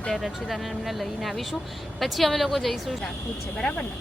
અત્યારે રક્ષિતાને એમને લઈને આવીશું. પછી અમે લોકો જઈશું રાખવું જ છે બરાબર ને?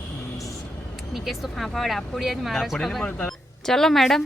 નિકેશ તો ફાંફા ડાફોડિયા જ મારા ખબર. ચલો મેડમ.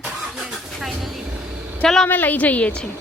ચલો અમે લઈ જઈએ છીએ.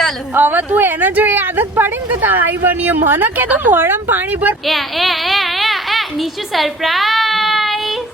ચાલો. હવે તું એને જો એ આદત પાડી ને તો તાર આઈ બનીએ. મને કે તું મોઢામાં પાણી ભર. એ એ એ એ એ નીચું સરપ્રાઈઝ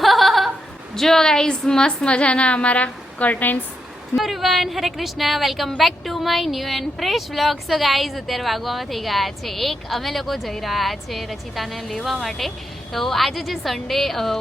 જો ગાઈઝ મસ્ત મજાના અમારા curtains everyone Hare Krishna welcome back to my new and fresh vlog so guys અત્યારે વાગવામાં થઈ ગયા છે એક. અમે લોકો જઈ રહ્યા છે રચિતાને લેવા માટે. તો આજે જે સન્ડે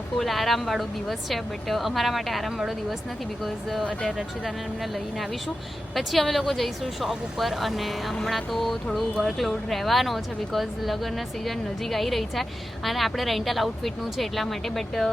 ફૂલ આરામવાળો દિવસ છે બટ અમારા માટે આરામવાળો દિવસ નથી બિકોઝ અત્યારે રચિતાને અમને લઈને આવીશું. પછી અમે લોકો જઈશું શોપ ઉપર અને હમણાં તો થોડું વર્કલોડ રહેવાનો છે બિકોઝ લગ્નના સિઝન નજીક આવી રહી છે અને આપણે રેન્ટલ આઉટફિટનું છે એટલા માટે. બટ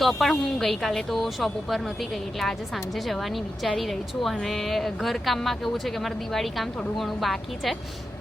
તો પણ હું ગઈકાલે તો શોપ ઉપર નહોતી ગઈ એટલે આજે સાંજે જવાની વિચારી રહી છું અને ઘરકામમાં કેવું છે કે મારું દિવાળી કામ થોડું ઘણું બાકી છે.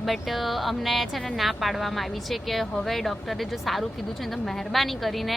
બટ અમને છે ને ના પાડવામાં આવી છે કે હવે ડૉક્ટરે જો સારું કીધું છે ને તો મહેરબાની કરીને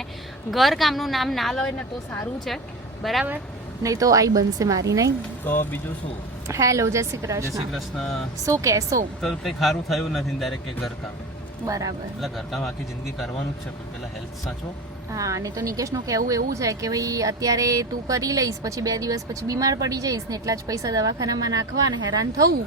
ઘરકામનું નામ ના લો ને તો સારું છે. બરાબર? નહીં તો આઈ બનશે મારી નહીં? તો બીજું શું? હેલો જય શ્રી જય શ્રી કૃષ્ણ. કૃષ્ણ શું કહેશો? તો કંઈ ખારું થયું નથી ડાયરેક્ટ કે ઘરકામ? બરાબર. એટલે ઘરકામ આખી જિંદગી કરવાનું જ છે પણ પેલા હેલ્થ સાચવો. હા અને તો નિકેશનું કહેવું એવું છે કે ભાઈ અત્યારે તું કરી લઈશ પછી બે દિવસ પછી બીમાર પડી જઈશ ને એટલા જ પૈસા દવાખાનામાં નાખવા અને હેરાન થવું.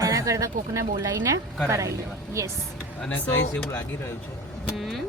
એના કરતા કોકને બોલાવીને કરાવી લેવા. યસ અને કઈ એવું લાગી રહ્યું છે? હમ.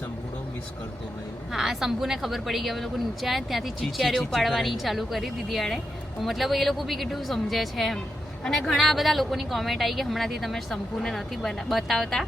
કે મિસ કરતો હોય હા શંભુને ખબર પડી અમે લોકો નીચે ત્યાંથી ચીચી ચીચિયારીઓ પાડવાની ચાલુ કરી દીધી એણે. મતલબ એ લોકો બી કેટલું સમજે છે એમ. અને ઘણા બધા લોકોની કોમેન્ટ આવી કે હમણાંથી તમે શંભુને નથી બતાવતા.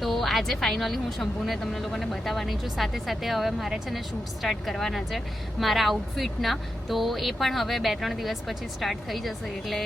તો આજે ફાઇનલી હું શંભુને તમને લોકોને બતાવવાની છું. સાથે સાથે હવે મારે છે ને શૂટ સ્ટાર્ટ કરવાના છે મારા આઉટફિટના તો એ પણ હવે બે ત્રણ દિવસ પછી સ્ટાર્ટ થઈ જશે. એટલે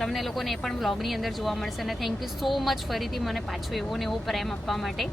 તમને લોકોને એ પણ બ્લોગની અંદર જોવા મળશે અને થેન્ક યુ સો મચ ફરીથી મને પાછો એવો ને એવો પ્રેમ આપવા માટે.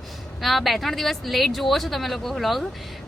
બે ત્રણ દિવસ લેટ જુઓ છો તમે લોકો વ્લોગ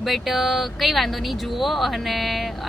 બટ કંઈ વાંધો નહીં, જુઓ અને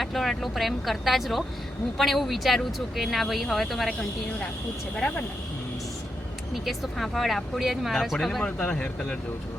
આટલો આટલો પ્રેમ કરતા જ રહો. હું પણ એવું વિચારું છું કે ના ભાઈ, હવે તો મારે કન્ટિન્યુ રાખવું જ છે. બરાબર ને? નિકેશ તો ફાંફા ડાફોડિયા જ મારા ડાપોડીને પણ તારા હેર કલર જોઉં છું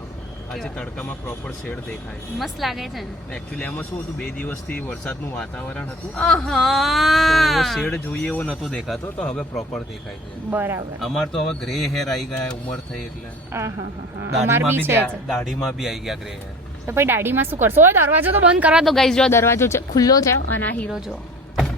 આજે તડકામાં પ્રોપર શેડ દેખાય. મસ્ત લાગે છે ને. એક્ચ્યુઅલી એમાં શું હતું બે દિવસથી વરસાદનું વાતાવરણ હતું. આહા. શેડ જોઈએ એવો નતો દેખાતો તો હવે પ્રોપર દેખાય છે. બરાબર. અમાર તો હવે ગ્રે હેર આવી ગયા ઉંમર થઈ એટલે. આહાહાહા. દાઢીમાં બી દાઢીમાં બી આવી ગયા ગ્રે હેર તો ભાઈ દાઢીમાં શું કરશો? દરવાજો તો બંધ કરવા દો ગાઈસ જો દરવાજો છે- ખુલ્લો છે અને આ હીરો જો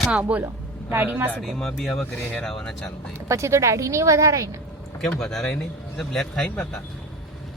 હા બોલો. દાઢીમાં શું દાઢીમાં બી હવે ગ્રે હેર આવવાના ચાલુ થઈ પછી તો દાઢી નહીં વધારાય ને. કેમ વધારે નહીં? એટલે બ્લેક થાય ને બકા.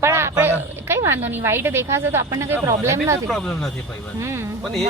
પણ આપણે કઈ વાંધો નહીં વ્હાઈટ દેખાશે તો આપણને કઈ પ્રોબ્લેમ નથી. પ્રોબ્લેમ નથી પણ એ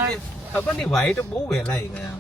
ખબર નહીં વ્હાઈટ બહુ વહેલા આવી ગયા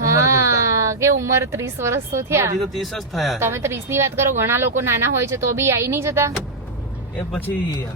હા કે ઉંમર ત્રીસ વર્ષ તો થયા. તો ત્રીસ જ થયા તમે ત્રીસની વાત કરો ઘણા લોકો નાના હોય છે તો બી આવી નહીં જતા? એ પછી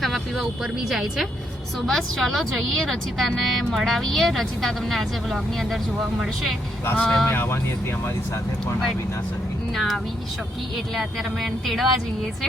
ખાવા પીવા ઉપર બી જાય છે. સો બસ ચલો જઈએ રચિતાને મળાવીએ. રચિતા તમને આજે વ્લોગની અંદર જોવા મળશે. લાસ્ટ ટાઈમે આવવાની હતી અમારી સાથે પણ આવી ના શકી ના આવી શકી એટલે અત્યારે અમે તેડવા જઈએ છે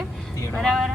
બરાબર?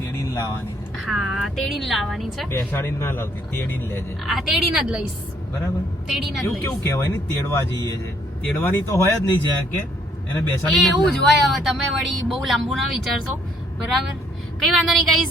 તેડીને લાવવાની હા તેડીને લાવવાની છે. બેસાડીને ના લાવતી તેડીને લેજે આ તેડીને જ લઈશ. બરાબર? તેડીને જ લઈશ. કેવું કહેવાય ને તેડવા જઈએ છે. તેડવાની તો હોય જ નહીં જ્યાં કે એને બેસાડી એવું જ હોય હવે તમે વળી બહુ લાંબુ ના વિચારશો. બરાબર? કઈ વાંધો નહીં કઈ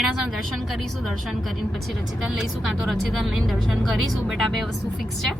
એના સાથે દર્શન કરીશું દર્શન કરીને પછી રચિતાને લઈશું. કાં તો રચિતાને લઈને દર્શન કરીશું બટ આ બે વસ્તુ ફિક્સ છે.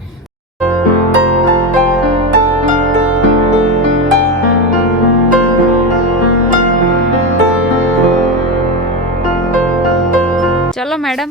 મેડમ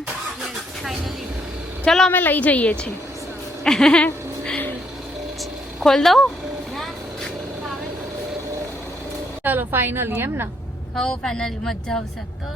ચલો અમે લઈ જઈએ છીએ. ખોલ દઉં? ચલો ફાઇનલી એમ ને? હો ફાઇનલી મજા આવશે તો.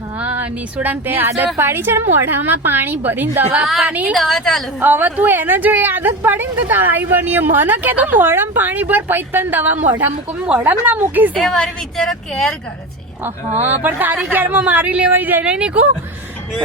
હા નિશુડાન તે આદત પાડી છે ને મોઢામાં પાણી ભરીને દવા આપવાની. દવા ચાલુ. હવે તું એને જો એ આદત પાડી ને તો તાર બનીએ. મને કે તું મોઢામાં પાણી ભર પછી તને દવા મોઢા મૂકો. મોઢામાં ના મૂકીશ તે. મારી બિચારો કેર કરે છે હા પણ તારી કેરમાં મારી લેવાઈ જાય નહીં નીકુ?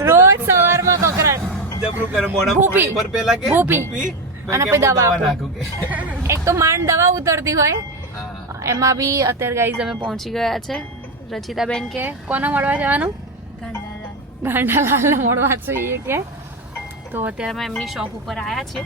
રોજ સવારમાં કકરાટ જબરું કરે મોઢામાં ભૂપી. પર પેલા કે ભૂપી. અને પછી દવા નાખું એક તો માંડ દવા ઉતરતી હોય. એમાં બી અત્યારે ગાઈઝ અમે પહોંચી ગયા છે. રચિતાબેન કે કોને મળવા જવાનું? ગાંડાલાલ. ગાંડાલાલને મળવા જોઈએ કે. તો અત્યારે અમે એમની શોપ ઉપર આવ્યા છે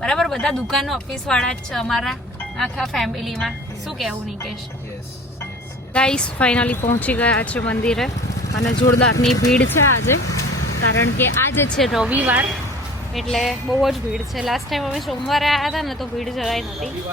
બરાબર બધા દુકાન ઓફિસ વાળા જ છે અમારા આખા ફેમિલીમાં શું કહેવું નિકેશ. ગાઈસ ફાઇનલી પહોંચી ગયા છે મંદિરે. અને જોરદારની ભીડ છે આજે. કારણ કે આજે છે રવિવાર, એટલે બહુ જ ભીડ છે. લાસ્ટ ટાઈમ અમે સોમવારે આવ્યા હતા ને તો ભીડ જરાય નથી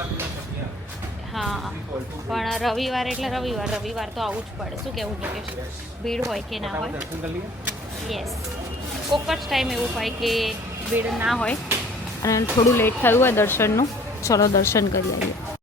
હા, પણ રવિવાર એટલે રવિવાર. રવિવાર તો આવવું જ પડે. શું કેવું નિકેશ? ભીડ હોય કે ના હોય? યસ કોક જ ટાઈમ એવું હોય કે ભીડ ના હોય. અને થોડું લેટ થયું હોય દર્શનનું. ચલો દર્શન કરી આવીએ.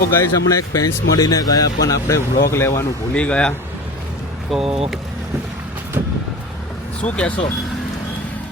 તો ગાઈઝ હમણાં એક ફેન્સ મળીને ગયા, પણ આપણે વ્લોગ લેવાનું ભૂલી ગયા. તો શું કહેશો?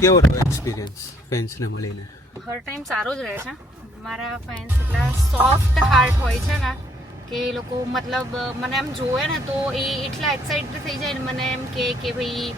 કેવો રહ્યો એક્સપિરિયન્સ ફેન્સને મળીને? હર ટાઈમ સારો જ રહે છે. મારા ફેન્સ એટલા સોફ્ટ હાર્ટ હોય છે ને, કે એ લોકો મતલબ, મને એમ જોવે ને તો એ એટલા એક્સાઇટેડ થઈ જાય ને મને એમ કે કે ભાઈ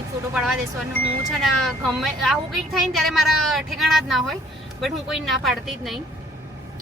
એક ફોટો પાડવા દેશો. અને હું છે ને ગમે, આવું કંઈક થાય ને ત્યારે મારા ઠેકાણા જ ના હોય બટ હું કોઈ ના પાડતી જ નહીં.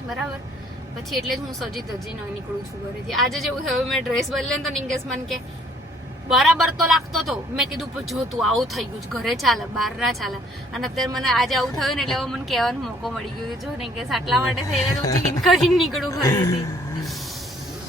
બરાબર? પછી એટલે જ હું સજી ન નીકળું છું ઘરેથી. આજે જેવું થયું મેં ડ્રેસ બદલે તો નિંગેશ મન કે બરાબર તો લાગતો હતો મેં કીધું જો તું આવું થઈ ગયું છે ઘરે ચાલે બહાર ના ચાલે. અને અત્યારે મને આજે આવું થયું ને એટલે હવે મને કહેવાનો મોકો મળી ગયો કે જો નિંગેશ આટલા માટે થઈને તો ક્લીન કરીને નીકળું ઘરેથી.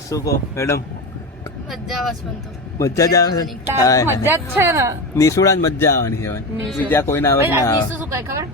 શું કહો મેડમ? મજા આવે છે તો. મજા જ આવે મજા જ છે ને. મજા આવવાની બીજા ના આવે. નિશુ શું કહે ખબર?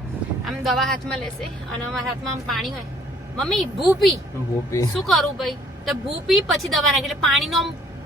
આમ દવા હાથમાં લેશે અને અમારા હાથમાં આમ પાણી હોય. મમ્મી ભૂપી. ભૂપી. શું કરું ભાઈ? તો ભૂપી પછી દવા નાખે. એટલે પાણીનો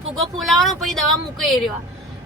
ફુગો ફૂલાવાનો પછી દવા મૂકે એ રહ્યા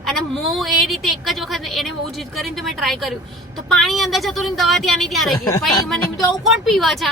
અને હું એ રીતે એક જ વખત એને બહુ જીદ કરીને તો મેં ટ્રાય કર્યું. તો પાણી અંદર જતું રહીને દવા ત્યાં ની ત્યાં રહી ગઈ પછી મને એમ તો આવું કોણ પીવા છે?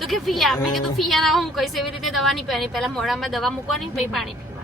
તો કે ફિયા. મેં કીધું ફિયા ના હું કહીશ. એવી રીતે દવા નહીં પીવાની પહેલા મોઢામાં દવા મૂકવાની પછી પાણી પીવાનું.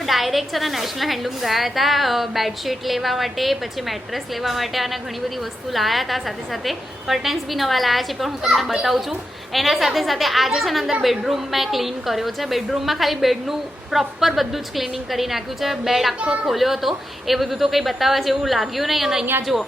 ડાયરેક્ટ છે ને નેશનલ હેન્ડલૂમ ગયા હતા બેડશીટ લેવા માટે પછી મેટ્રેસ લેવા માટે અને ઘણી બધી વસ્તુ લાયા હતા સાથે સાથે. કર્ટન્સ બી નવા લાયા છે પણ હું તમને બતાવું છું. એના સાથે સાથે આજે છે ને અંદર બેડરૂમ મેં ક્લીન કર્યો છે. બેડરૂમમાં ખાલી બેડનું પ્રોપર બધું જ ક્લિનિંગ કરી નાખ્યું છે. બેડ આખો ખોલ્યો હતો. એ બધું તો કંઈ બતાવવા જેવું લાગ્યું નહીં. અને અહીંયા જુઓ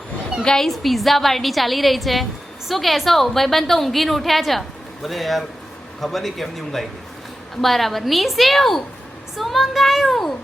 ગાઈઝ પિઝા પાર્ટી ચાલી રહી છે. શું કહેશો? ભાઈબંધ તો ઊંઘીને ઉઠ્યા છે. બરાબર યાર ખબર નહીં કેમની ઊંઘ આવી ગઈ. બરાબર. નીસેવ શું મંગાયું?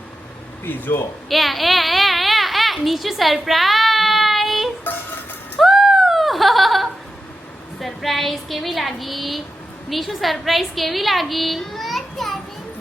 પીઝો એ એ એ એ એ નિશુ સરપ્રાઈઝ. સરપ્રાઈઝ કેવી લાગી? નિશુ સરપ્રાઈઝ કેવી લાગી?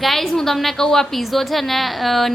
ગાઈઝ હું તમને કહું આ પીઝો છે ને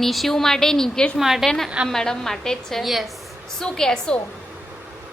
નિશિવ માટે નિકેશ માટે ને આ મેડમ માટે જ છે. યસ શું કહેશો?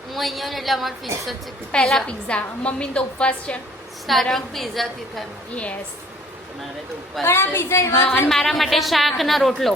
હું અહીંયા ને એટલે અમારે ફિક્સ જ છે. પહેલા. પીઝા મમ્મીને તો ઉપવાસ છે. સ્ટાર્ટિંગ pizza થી થાય. યસ અને મારા માટે શાક ના રોટલો.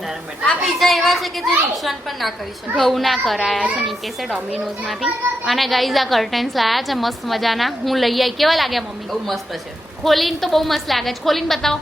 આ પીઝા એવા છે કે જે નુકસાન પણ ના કરી શકે. ઘઉંના કરાયા છે નિકેશે ડોમિનોઝમાંથી. અને ગાઈઝ આ કર્ટન્સ લાયા છે મસ્ત મજાના. હું લઈ આવી કેવા લાગ્યા મમ્મી? બહુ મસ્ત છે. ખોલીને તો બહુ મસ્ત લાગે છે. ખોલીને બતાવો.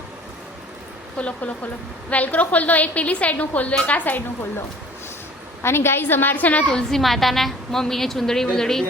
ખોલો ખોલો ખોલો. વેલક્રો ખોલ દો. એક પેલી સાઈડનું ખોલ દો એક આ સાઈડનું ખોલ દો. અને ગાઈઝ અમારે છે ને તુલસી માતાને મમ્મીને ચુંદડી બુંદડી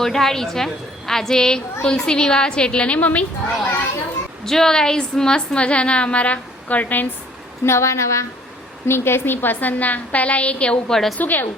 ઓઢાડી છે. આજે તુલસી વિવાહ છે એટલે નહીં મમ્મી? જો ગાઈઝ મસ્ત મજાના અમારા કર્ટન્સ નવા નવા નિકેશની પસંદના. પહેલાં એ કહેવું પડે? શું કહેવું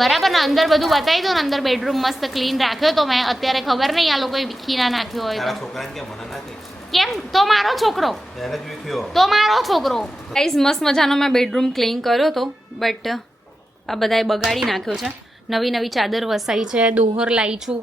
બરાબર ને? અંદર બધું બતાવી દો ને અંદર બેડરૂમ મસ્ત ક્લીન રાખ્યો તો મેં. અત્યારે ખબર નહીં આ લોકોએ વિખીના નાખ્યો હોય તો. છોકરાને કે મને ના કહીશ કેમ? તો મારો છોકરો. તો મારો છોકરો. ગાઈઝ મસ્ત મજાનો મેં બેડરૂમ ક્લીન કર્યો તો બટ આ બધાએ બગાડી નાખ્યો છે. નવી નવી ચાદર વસાઈ છે દોહર લાવી છું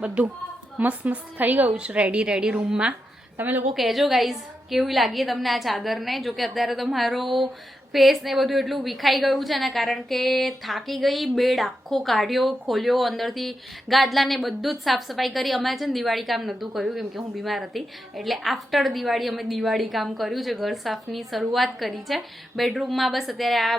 બધું. મસ્ત મસ્ત થઈ ગયું છે રેડી રેડી રૂમમાં તમે લોકો કહેજો ગાઈઝ કેવી લાગીએ તમને આ ચાદરને? જો કે અત્યારે તો મારો ફેસ ને બધું એટલું વિખાઈ ગયું છે ને, કારણ કે થાકી ગઈ, બેડ આખો કાઢ્યો, ખોલ્યો, અંદરથી ગાદલાને બધું જ સાફ સફાઈ કરી. અમે છે ને દિવાળી કામ નહોતું કર્યું, કેમ કે હું બીમાર હતી. એટલે આફ્ટર દિવાળી અમે દિવાળી કામ કર્યું છે, ઘર સાફની શરૂઆત કરી છે. બેડરૂમમાં બસ અત્યારે આ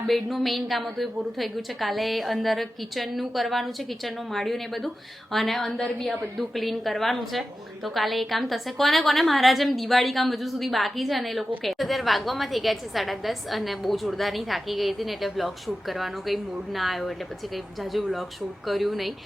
બેડનું મેઇન કામ હતું, એ પૂરું થઈ ગયું છે. કાલે અંદર કિચનનું કરવાનું છે કિચનનું માળ્યું ને બધું. અને અંદર બી આ બધું ક્લીન કરવાનું છે. તો કાલે એ કામ થશે. કોને કોને મારા જેમ દિવાળી કામ હજુ સુધી બાકી છે અને એ લોકો કહે અત્યારે વાગવામાં થઈ ગયા છે સાડા દસ અને બહુ જોરદારની થાકી ગઈ હતી ને એટલે બ્લોગ શૂટ કરવાનો કંઈ મૂડ ના આવ્યો, એટલે પછી કંઈ જાજુ બ્લોગ શૂટ કર્યું નહીં.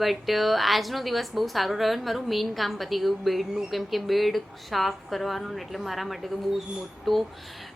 બટ આજનો દિવસ બહુ સારો રહ્યો ને મારું મેઇન કામ પતી ગયું બેડનું, કેમ કે બેડ સાફ કરવાનું ને એટલે મારા માટે તો બહુ જ મોટો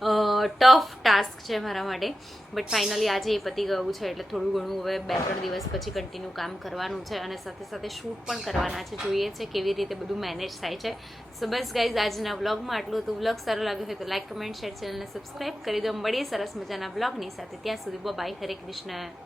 ટફ ટાસ્ક છે મારા માટે. બટ ફાઇનલી આજે એ પતી ગયું છે, એટલે થોડું ઘણું હવે બે ત્રણ દિવસ પછી કન્ટિન્યુ કામ કરવાનું છે અને સાથે સાથે શૂટ પણ કરવાના છે. જોઈએ છે કેવી રીતે બધું મેનેજ થાય છે. સો બસ ગાઈઝ આજના વ્લોગમાં આટલું હતું. વ્લોગ સારો લાગ્યો હોય તો લાઈક કમેન્ટ શેર ચેનલને સબસ્ક્રાઈબ કરી દો. મળીએ સરસ મજાના બ્લોગની સાથે. ત્યાં સુધી બાય હરે કૃષ્ણ.